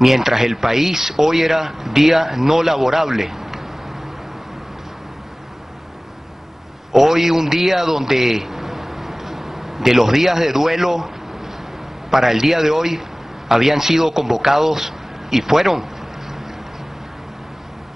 mientras el país hoy era día no laborable. Hoy un día donde de los días de duelo para el día de hoy habían sido convocados y fueron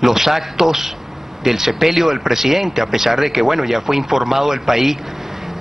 los actos del sepelio del presidente, a pesar de que, bueno, ya fue informado el país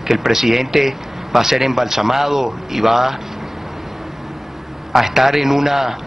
que el presidente va a ser embalsamado y va a estar en una,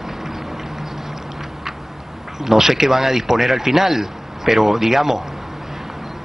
no sé qué van a disponer al final, pero digamos,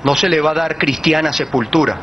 no se le va a dar cristiana sepultura.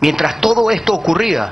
Mientras todo esto ocurría,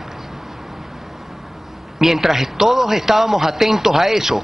mientras todos estábamos atentos a eso,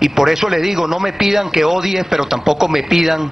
y por eso les digo, no me pidan que odie, pero tampoco me pidan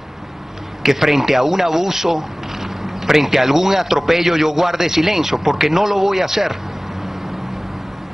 que frente a un abuso, frente a algún atropello, yo guarde silencio, porque no lo voy a hacer.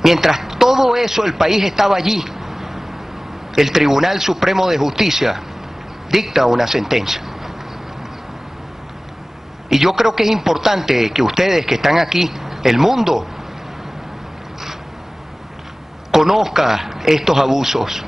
Mientras todo eso el país estaba allí, el Tribunal Supremo de Justicia dicta una sentencia. Y yo creo que es importante que ustedes que están aquí, el mundo, conozca estos abusos.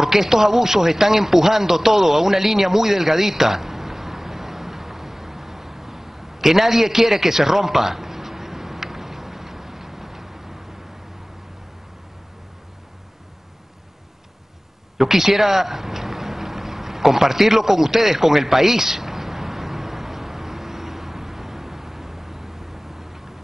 Porque estos abusos están empujando todo a una línea muy delgadita, que nadie quiere que se rompa. Yo quisiera compartirlo con ustedes, con el país.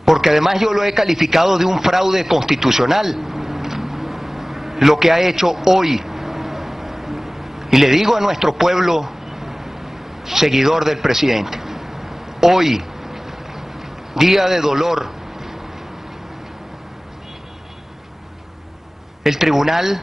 Porque además yo lo he calificado de un fraude constitucional, lo que ha hecho hoy. Y le digo a nuestro pueblo, seguidor del presidente, hoy, día de dolor, el tribunal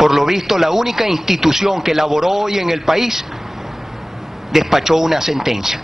por lo visto, la única institución que elaboró hoy en el país despachó una sentencia.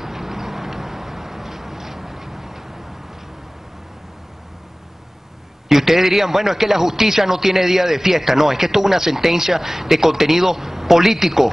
Y ustedes dirían, bueno, es que la justicia no tiene día de fiesta. No, es que esto es una sentencia de contenido político.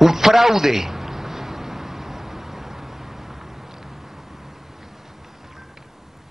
Un fraude.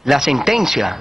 La sentencia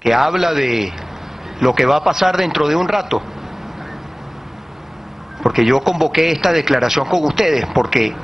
que habla de lo que va a pasar dentro de un rato. Porque yo convoqué esta declaración con ustedes porque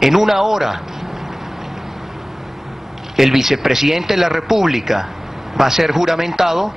en una hora el vicepresidente de la República va a ser juramentado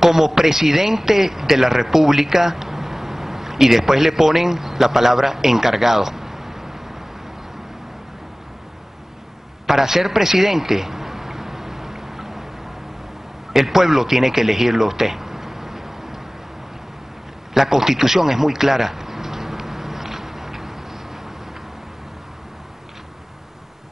como presidente de la República y después le ponen la palabra encargado. Para ser presidente el pueblo tiene que elegirlo usted. La constitución es muy clara.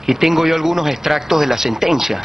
Aquí tengo yo algunos extractos de la sentencia.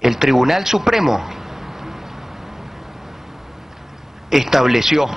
El Tribunal Supremo estableció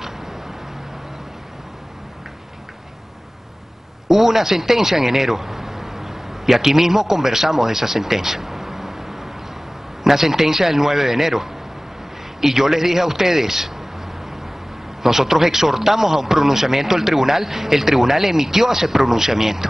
Hubo una sentencia en enero y aquí mismo conversamos de esa sentencia. Una sentencia del 9 de enero. Y yo les dije a ustedes, nosotros exhortamos a un pronunciamiento del tribunal, el tribunal emitió ese pronunciamiento.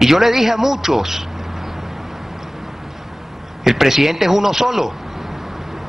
Y yo le dije a muchos, el presidente es uno solo.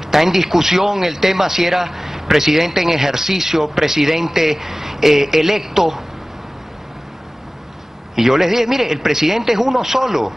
Está en discusión el tema si era presidente en ejercicio, presidente eh, electo. Y yo les dije, mire, el presidente es uno solo,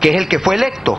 que es el que fue electo.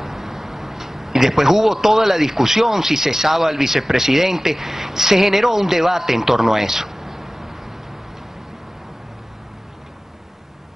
Después hubo toda la discusión si cesaba el vicepresidente. Se generó un debate en torno a eso.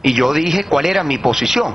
Y yo dije cuál era mi posición.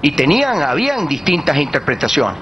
Y tenían, habían distintas interpretaciones.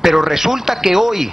Pero resulta que hoy,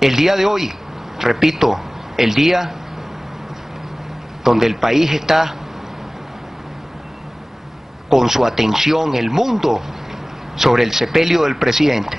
el día de hoy, repito, el día donde el país está con su atención, el mundo, sobre el sepelio del presidente.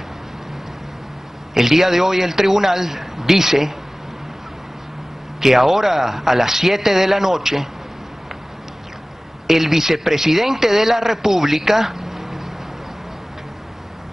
El día de hoy el tribunal dice que ahora a las 7 de la noche el vicepresidente de la República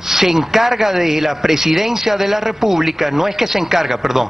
se encarga de la presidencia de la República, no es que se encarga, perdón,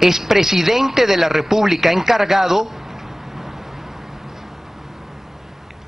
es presidente de la República encargado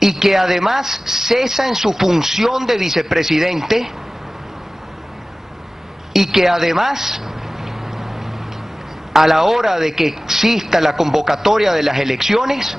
y que además cesa en su función de vicepresidente y que además a la hora de que exista la convocatoria de las elecciones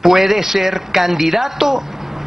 puede ser candidato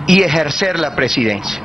y ejercer la presidencia.